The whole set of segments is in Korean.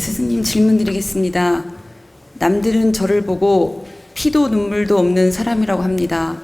네, 스승님 질문 드리겠습니다. 남들은 저를 보고 피도 눈물도 없는 사람이라고 합니다.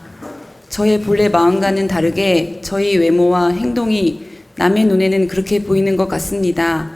저의 본래 마음과는 다르게 저희 외모와 행동이 남의 눈에는 그렇게 보이는 것 같습니다.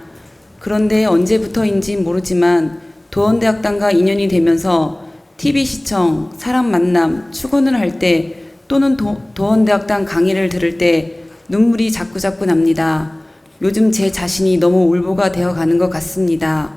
그런데 언제부터인지 모르지만 도원대학당과 인연이 되면서 TV 시청, 사람 만남, 출근을 할 때 또는 도, 도원대학당 강의를 들을 때 눈물이 자꾸자꾸 납니다. 요즘 제 자신이 너무 울보가 되어 가는 것 같습니다.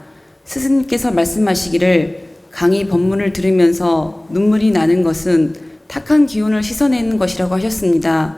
스승님께서 말씀하시기를 강의 법문을 들으면서 눈물이 나는 것은 탁한 기운을 씻어내는 것이라고 하셨습니다.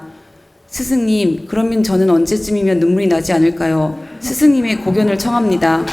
스승님, 그러면 저는 언제쯤이면 눈물이 나지 않을까요? 스승님의 고견을 청합니다.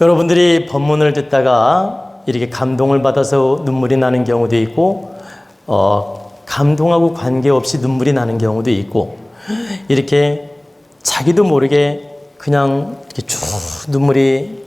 여러분들이 법문을 듣다가 이렇게 감동을 받아서 눈물이 나는 경우도 있고, 어, 감동하고 관계없이 눈물이 나는 경우도 있고, 이렇게 자기도 모르게 그냥 이렇게 쭉 눈물이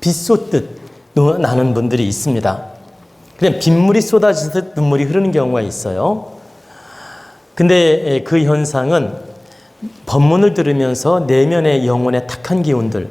빗쏟듯 노- 나는 분들이 있습니다. 그냥 빗물이 쏟아지듯 눈물이 흐르는 경우가 있어요. 근데 그 현상은 법문을 들으면서 내면의 영혼의 탁한 기운들,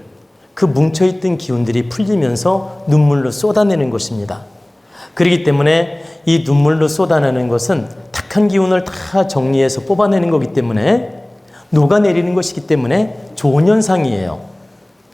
그 뭉쳐있던 기운들이 풀리면서 눈물로 쏟아내는 것입니다. 그렇기 때문에 이 눈물로 쏟아내는 것은 탁한 기운을 다 정리해서 뽑아내는 거기 때문에 녹아내리는 것이기 때문에 좋은 현상이에요.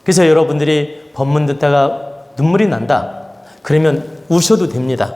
그래서 여러분들이 법문 듣다가 눈물이 난다. 그러면 우셔도 됩니다.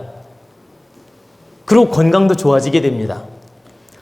그리고 건강도 좋아지게 됩니다.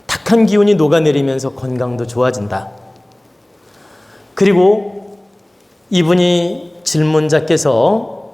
탁한 기운이 녹아내리면서 건강도 좋아진다. 그리고 이분이 질문자께서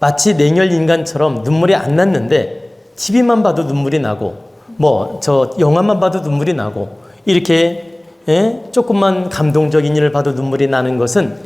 마치 냉혈 인간처럼 눈물이 안 났는데 TV만 봐도 눈물이 나고 뭐 저 영화만 봐도 눈물이 나고 이렇게 예? 조금만 감동적인 일을 봐도 눈물이 나는 것은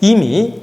이미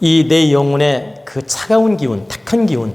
이 내 영혼의 그 차가운 기운, 탁한 기운,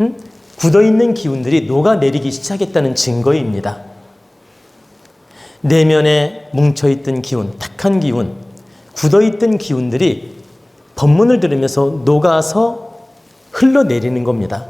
음? 굳어 있는 기운들이 녹아내리기 시작했다는 증거입니다. 내면에 뭉쳐있던 기운, 탁한 기운, 굳어있던 기운들이 법문을 들으면서 녹아서 흘러내리는 겁니다.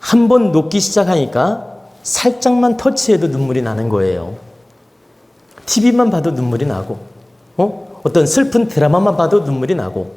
한 번 녹기 시작하니까 살짝만 터치해도 눈물이 나는 거예요. TV만 봐도 눈물이 나고, 어? 어떤 슬픈 드라마만 봐도 눈물이 나고,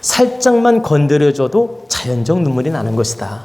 살짝만 건드려줘도 자연적 눈물이 나는 것이다.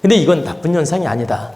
근데 이건 나쁜 현상이 아니다.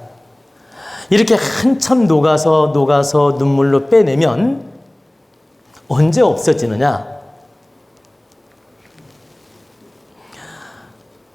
이렇게 한참 녹아서 녹아서 눈물로 빼내면 언제 없어지느냐?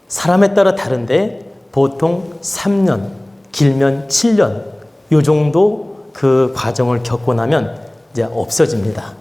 사람에 따라 다른데 보통 3년, 길면 7년, 요 정도 그 과정을 겪고 나면 이제 없어집니다.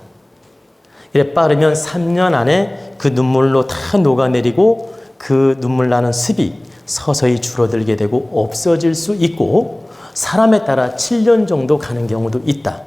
이래 빠르면 3년 안에 그 눈물로 다 녹아내리고 그 눈물 나는 습이 서서히 줄어들게 되고 없어질 수 있고 사람에 따라 7년 정도 가는 경우도 있다.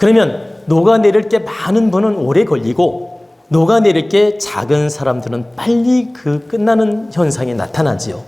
그러면 녹아내릴 게 많은 분은 오래 걸리고 녹아내릴 게 작은 사람들은 빨리 그 끝나는 현상이 나타나지요.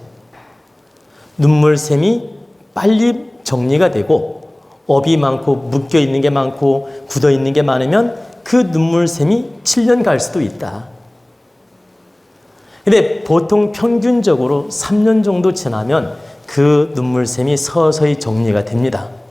눈물샘이 빨리 정리가 되고 업이 많고 묶여 있는 게 많고 굳어 있는 게 많으면 그 눈물샘이 7년 갈 수도 있다. 근데 보통 평균적으로 3년 정도 지나면 그 눈물샘이 서서히 정리가 됩니다.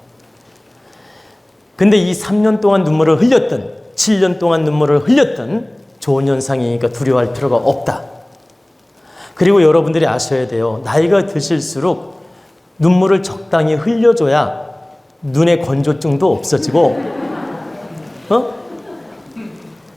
근데 이 3년 동안 눈물을 흘렸던 7년 동안 눈물을 흘렸던 좋은 현상이니까 두려워할 필요가 없다. 그리고 여러분들이 아셔야 돼요. 나이가 드실수록 눈물을 적당히 흘려줘야 눈의 건조증도 없어지고, 어?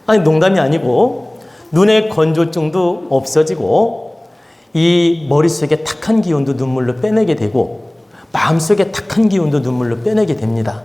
아니, 농담이 아니고, 눈의 건조증도 없어지고, 이 머릿속에 탁한 기운도 눈물로 빼내게 되고, 마음속에 탁한 기운도 눈물로 빼내게 됩니다.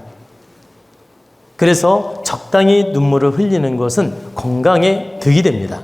그래서 적당히 눈물을 흘리는 것은 건강에 득이 됩니다.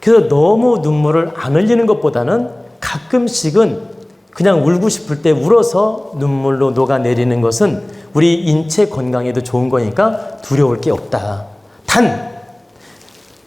그래서 너무 눈물을 안 흘리는 것보다는 가끔씩은 그냥 울고 싶을 때 울어서 눈물로 녹아내리는 것은 우리 인체 건강에도 좋은 거니까 두려울 게 없다. 단,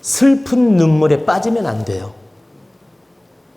슬픈 눈물에 빠지면 안 돼요.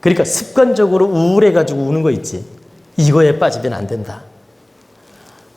그러니까 습관적으로 우울해가지고 우는 거 있지. 이거에 빠지면 안 된다.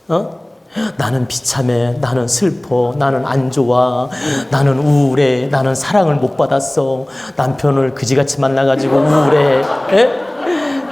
어? 나는 비참해, 나는 슬퍼, 나는 안 좋아, 나는 우울해, 나는 사랑을 못 받았어, 남편을 그지같이 만나가지고 우울해. 에?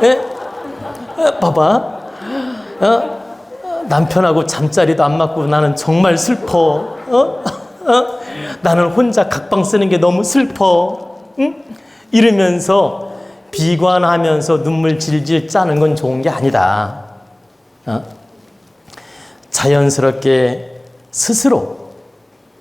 예? 어, 봐봐. 어? 남편하고 잠자리도 안 맞고 나는 정말 슬퍼. 어? 어? 나는 혼자 각방 쓰는 게 너무 슬퍼. 응? 이러면서 비관하면서 눈물 질질 짜는 건 좋은 게 아니다. 어? 자연스럽게 스스로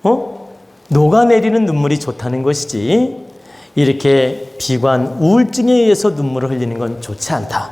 어? 녹아내리는 눈물이 좋다는 것이지 이렇게 비관 우울증에 의해서 눈물을 흘리는 건 좋지 않다.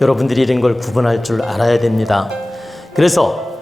여러분들이 이런 걸 구분할 줄 알아야 됩니다. 그래서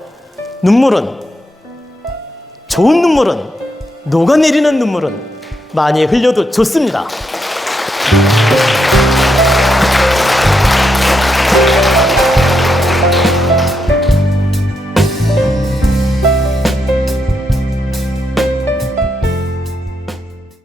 눈물은 좋은 눈물은 녹아내리는 눈물은 많이 흘려도 좋습니다.